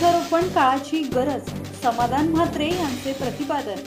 वृक्षारोपण काळाची गरज समाधान म्हात्रे यांचे प्रतिपादन.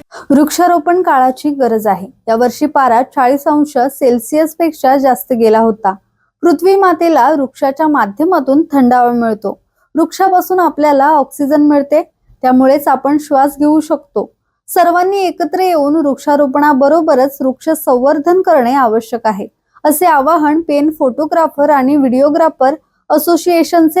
वृक्षारोपण काळाची गरज आहे. यावर्षी पारा चाळीस अंश सेल्सिअसपेक्षा जास्त गेला होता. पृथ्वी मातेला वृक्षाच्या माध्यमातून थंडावा मिळतो. वृक्षापासून आपल्याला ऑक्सिजन मिळते त्यामुळेच आपण श्वास घेऊ शकतो. सर्वांनी एकत्र येऊन वृक्षारोपणाबरोबरच वृक्ष संवर्धन करणे आवश्यक आहे. असे आवाहन पेन फोटोग्राफर आणि व्हिडिओग्राफर असोसिएशनचे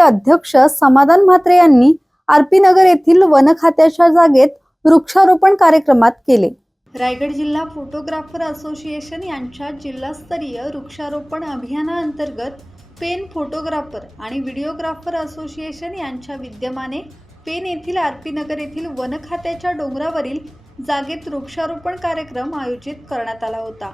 अध्यक्ष समाधान म्हात्रे यांनी आरपी नगर येथील वन खात्याच्या जागेत वृक्षारोपण कार्यक्रमात केले. रायगड जिल्हा फोटोग्राफर असोसिएशन यांच्या जिल्हास्तरीय वृक्षारोपण अभियानाअंतर्गत पेन फोटोग्राफर आणि व्हिडिओग्राफर असोसिएशन यांच्या विद्यमाने पेन येथील आरपी नगर येथील वन खात्याच्या डोंगरावरील जागेत वृक्षारोपण कार्यक्रम आयोजित करण्यात आला होता.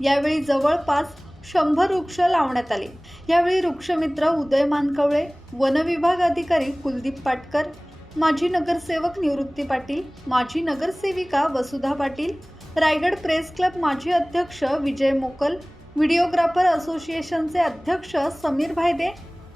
यावेळी जवळपास शंभर वृक्ष लावण्यात आले. यावेळी वृक्षमित्र उदय मानकवळे वनविभाग अधिकारी कुलदीप पाटकर माजी नगरसेवक निवृत्ती पाटील माजी नगरसेविका वसुधा पाटील रायगड प्रेस क्लब माजी अध्यक्ष विजय मोकल व्हिडिओग्राफर असोसिएशनचे अध्यक्ष समीर भायदे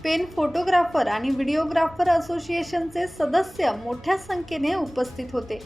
पेन फोटोग्राफर आणि व्हिडिओग्राफर असोसिएशनचे सदस्य मोठ्या संख्येने उपस्थित होते.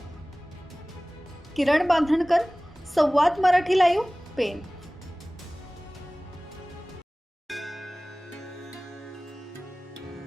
Kiran Bandhankar Samvad Marathi live pen.